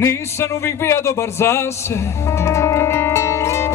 Nisam uvijek bija dobar za se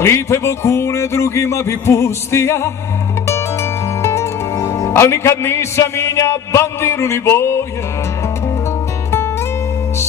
Lipe bokune drugima bi pustija Al nikad nisam minja bandiru ni boje.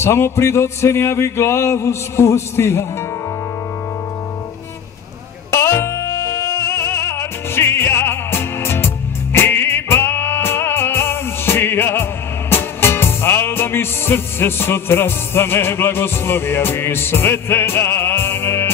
Samo prid ocenja bi glavu spustija Arčija srce sutra stane Blagoslovija bi sve te dane.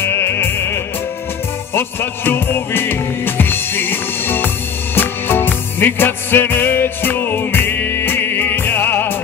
Ostaću uvijek isti. Nikad se neću minjat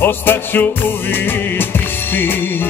Ostaću uvijek isti.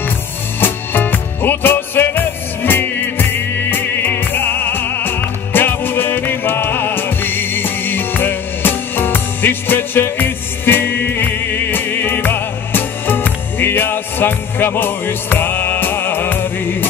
U to se ne smi dira Kad bude nima dite Dišpeće istiva I ja sam ka moj stari.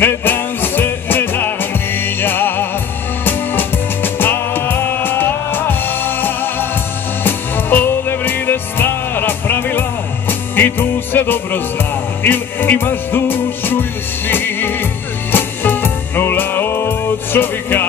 Ne dam se, ne dam minjat Ovdje vride stara pravila i tu se dobro zna. Il imaš dušu ili si nula od čovjeka.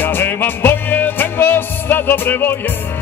Ja nemam boje, nego sta dobre voje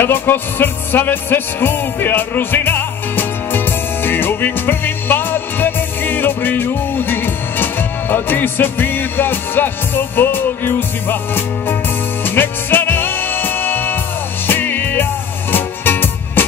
Kad oko srca već se skupija ruzina I uvijek prvi pate neki dobri ljudi A ti se pitaš zašto Bog ih uzima. Nek se načija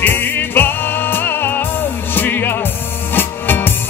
i bančija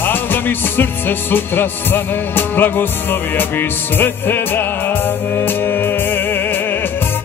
Al da mi srce sutra stane Blagoslovija bi sve te dane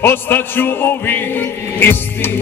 Ostaću uvijek isti.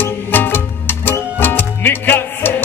Nikad se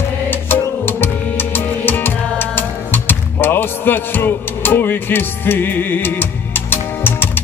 Ma ostaću uvijek isti.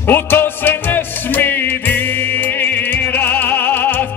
U to se ne smi dirat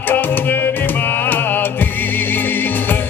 Kad ima dite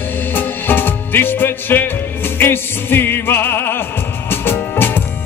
Dišpeće istima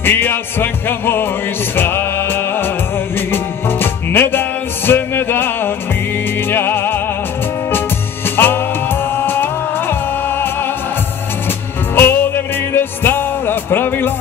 I ja sam ka moj stari. Ne se, ne dam minja. Stara pravila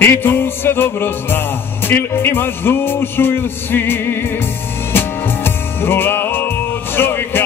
I tu se dobro zna Il imaš dušu ili si Nula od čovjeka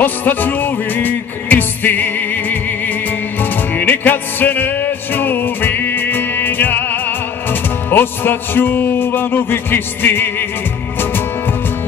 Ostaću uvijek isti. I nikad se neću minjat Ostaću van uvijek isti.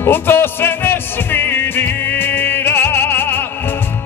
U to se ne smi dirat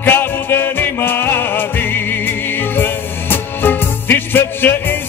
Kad bude nima dite Dišpeće isti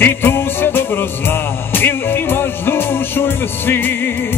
I tu se dobro zna il imaš dušu ili si.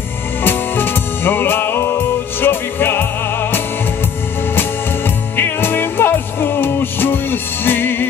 Nula od čovjeka. Ili imaš dušu ili si.